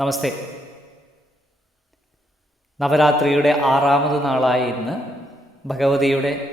നമസ്തേ. നവരാത്രിയുടെ ആറാമത് നാളായ ഇന്ന് ഭഗവതിയുടെ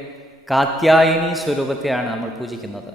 കാത്യായനി സ്വരൂപത്തെയാണ് നമ്മൾ പൂജിക്കുന്നത്.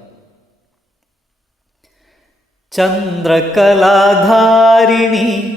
ചന്ദ്രകലാധാരിണി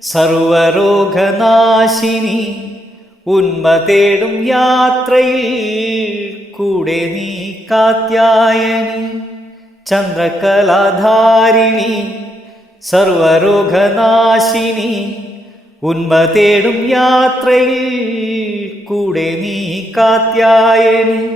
സർവരോഗനാശിനി ഉന്മ തേടും യാത്രയിൽ കൂടെ നീ കാത്യായനി. ചന്ദ്രകലാധാരിണി സർവരോഗനാശിനി ഉന്മ തേടും യാത്രയിൽ കൂടെ നീ കാത്യായനി.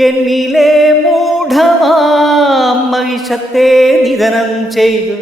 എന്നിലെ മൂഢമാം മഹിഷത്തെ നിധനം ചെയ്തു.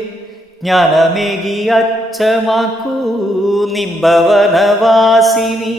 ജ്ഞാനമേകി അച്ചമാക്കൂ നിംബവനവാസിനി.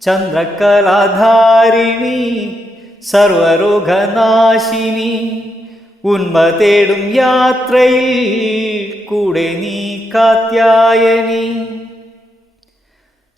ചന്ദ്രകലാധാരിണി സർവരോഗനാശിനി. ഉന്മ തേടും യാത്രയിൽ കൂടെ നീ കാത്യായനി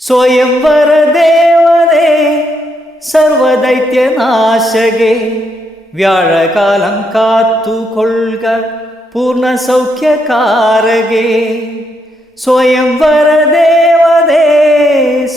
സ്വയം വരദേവതേ സർവദൈത്യനാശകേ വ്യാഴകാലം കാത്തുകൊള്ളുക പൂർണ്ണ സൗഖ്യകാരകേ സ്വയം വരദേവതേ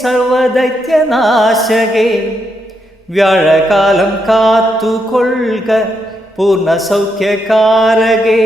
സർവദൈത്യനാശകേ വ്യാഴകാലം കാത്തുകൊള്ളുക പൂർണ സൗഖ്യകാരകേ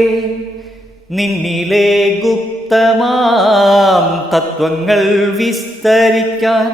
നിന്നിലെ ഗുപ്തമാം തത്വങ്ങൾ വിസ്തരിക്കാൻ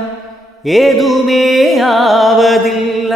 ഏതുമേ ആവതില്ല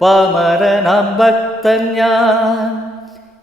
പാമരനാം ഭക്തൻ ഞാൻ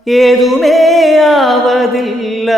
ഏതുമേ ആവതില്ല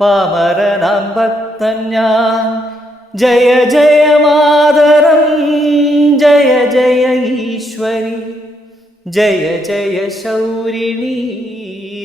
പാമരനാം ഭക്തൻ ഞാൻ ജയ ജയ മാതരം ജയ ജയ ശൗരിണി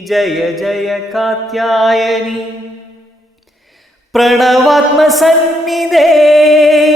ജയ ജയ കാത്യായനി. പ്രണവാത്മസന്നിധേ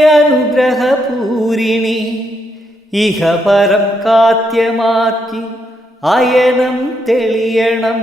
അനുഗ്രഹപൂരിണി. ഇഹ പരം കാത്യമാക്കി അയനം തെളിയണം.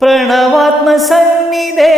പ്രണവാത്മസന്നിധേ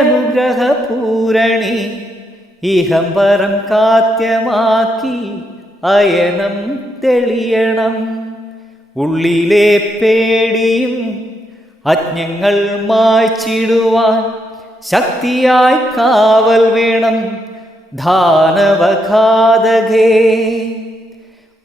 അനുഗ്രഹപൂരണി. ഇഹം പരം കാത്യമാക്കി അയനം തെളിയണം. ഉള്ളിലെ പേടിയും അജ്ഞങ്ങൾ മായ്ച്ചിടുവാൻ ശക്തിയായി കാവൽ വേണം. ധാനവഘാതകേ.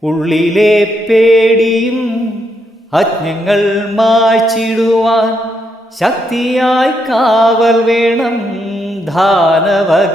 ഉള്ളിലെ പേടിയും അജ്ഞങ്ങൾ മായ്ച്ചിടുവാൻ ശക്തിയായി കാവൽ വേണം. ധാനവഘാതകേ.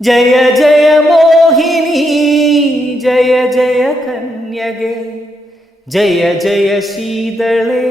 ജയ ജയ മോഹിനി ജയ ജയ കന്യകേ ജയ ജയ ശീതളേ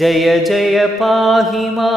ജയ ജയ പാഹിമാ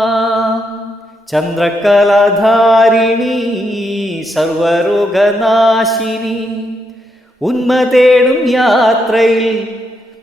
ചന്ദ്രകലാധാരിണി സർവരോഗനാശിനി. ഉന്മതേടും യാത്രയിൽ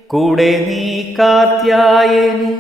കൂടെ നീ കാത്യായനി.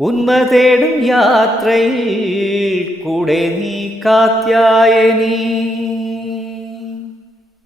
ഉന്മ തേടും യാത്രയിൽ കൂടെ നീ കാത്യായനി.